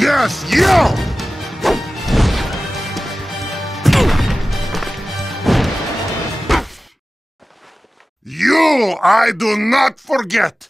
Yes, you! You I do not forget!